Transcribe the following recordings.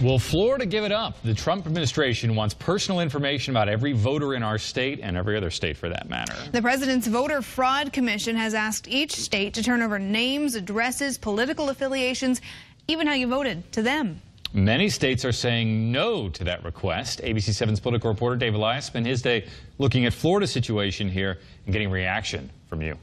Will Florida give it up? The Trump administration wants personal information about every voter in our state and every other state for that matter. The president's Voter Fraud Commission has asked each state to turn over names, addresses, political affiliations, even how you voted to them. Many states are saying no to that request. ABC 7's political reporter Dave Elias spent his day looking at Florida's situation here and getting reaction from you.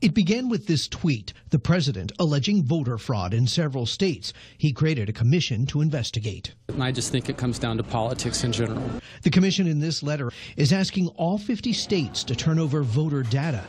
It began with this tweet, the president alleging voter fraud in several states. He created a commission to investigate. I just think it comes down to politics in general. The commission in this letter is asking all 50 states to turn over voter data.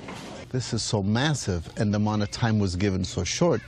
This is so massive and the amount of time was given so short,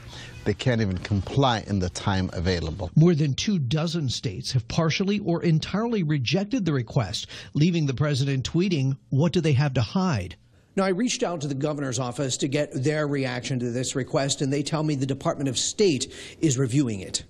they can't even comply in the time available. More than two dozen states have partially or entirely rejected the request, leaving the president tweeting, What do they have to hide? Now, I reached out to the governor's office to get their reaction to this request, and they tell me the Department of State is reviewing it.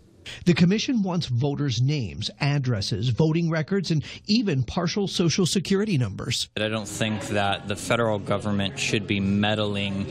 The commission wants voters' names, addresses, voting records, and even partial social security numbers. I don't think that the federal government should be meddling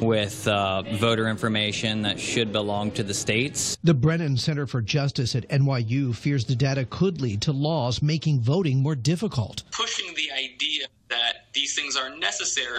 with uh, voter information that should belong to the states. The Brennan Center for Justice at NYU fears the data could lead to laws making voting more difficult. Pushing the idea that these things are necessary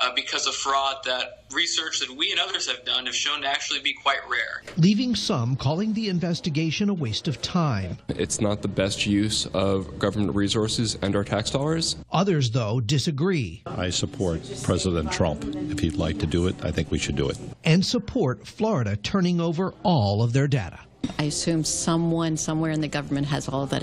uh, because of fraud that research that we and others have done have shown to actually be quite rare. Leaving some calling the investigation a waste of time. It's not the best use of government resources and our tax dollars. Others, though, disagree. I support President Trump. If he'd like to do it, I think we should do it. And support Florida turning over all of their data. I assume someone somewhere in the government has all of that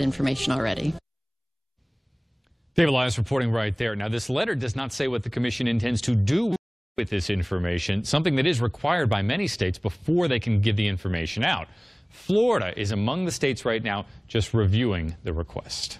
information already. Dave Elias reporting right there. Now, this letter does not say what the commission intends to do with this information, something that is required by many states before they can give the information out. Florida is among the states right now just reviewing the request.